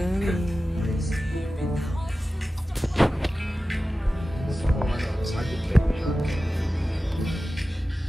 Yun.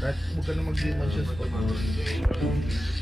Kahit huwag ka na mag-demon siya sa pag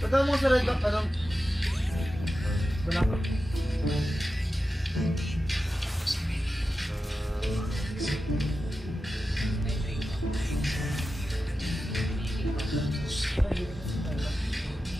Pagka mo sa red up, ano? Banak.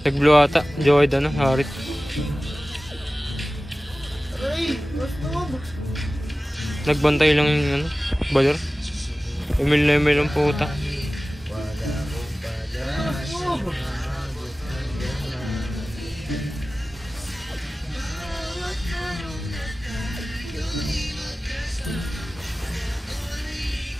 Nag-blue ata. Joyd ano, Harit. Aray! Basta Nagbantay lang yung ano, baler. Emil na Emil ang puta.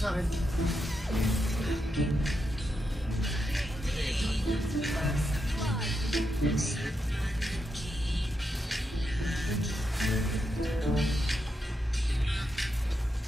Sa akin.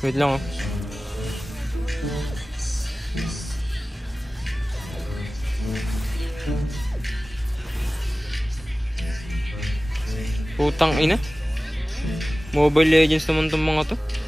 Wait lang oh. Putang ina. Mobile Legends naman tong mga to.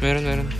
Meron, meron.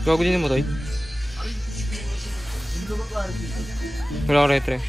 Jauh aku jenis motor Berapa orang itu?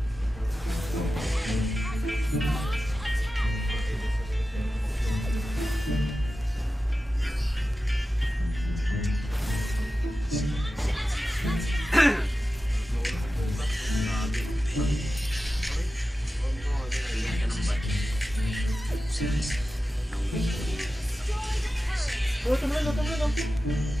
Outro, Bruno, outro, Bruno.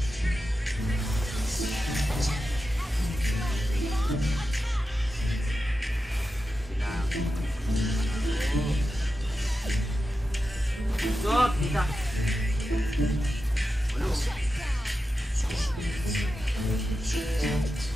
我的爱情一揉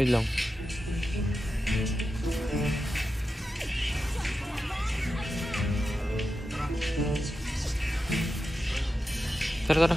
Wait lang. Tara, tara.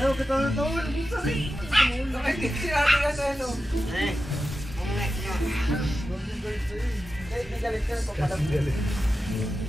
Ayaw, si ate next niya. Eh, di galit ka na.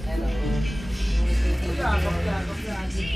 Hello. Yakap, yakap, yakap.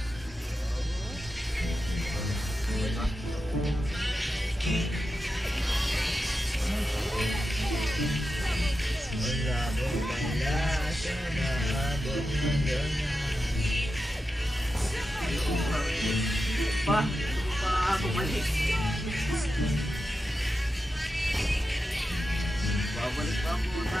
Babalik pa ang puta.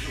So,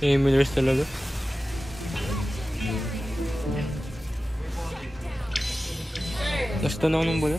Eh, Millers talaga. Gusto na ako ng bola.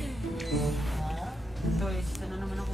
Ito, isa na naman ako.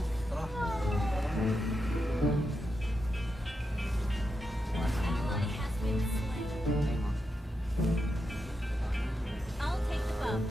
I'll take the buff.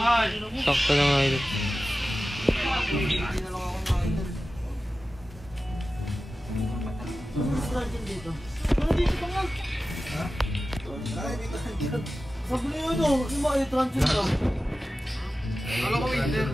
Sakto lang. Nga makita. Sabi ano, yung mga i-transfer ka. Alam ko, winner.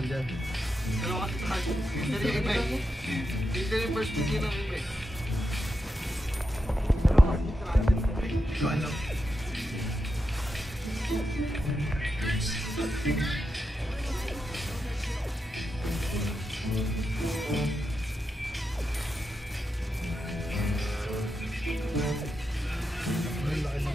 Dalawa kasi tayo. Winner yung iba eh. Winner yung first bigyan ng iba eh. Dalawa kasi transfer.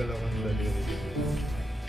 dalawang daliri.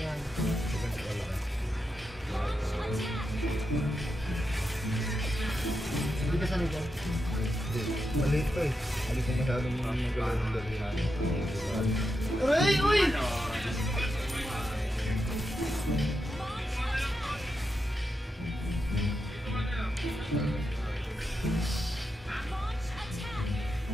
Yan. Maganda talaga. Dyan. Hindi. Maliit pa eh. Hindi ko masyadong magalaw ang daliri. Aray, uy!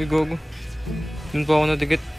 Uy, gogo. Doon pa ako nadikit.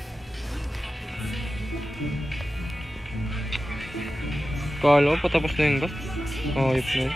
Kala ko patapos na yung gas. Ayop na yun.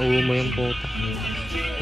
Umay ang puta.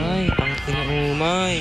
Ay, pangit na umay.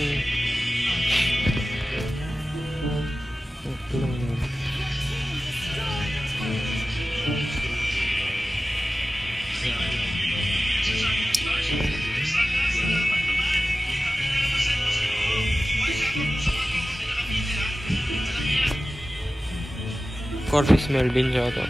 Coffee smell भी नहीं जाता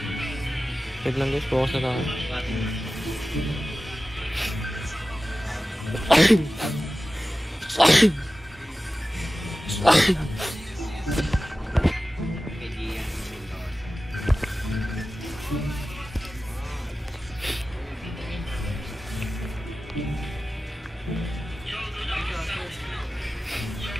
कितना गेस बहुत सा था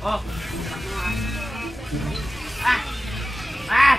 Ơ À. À.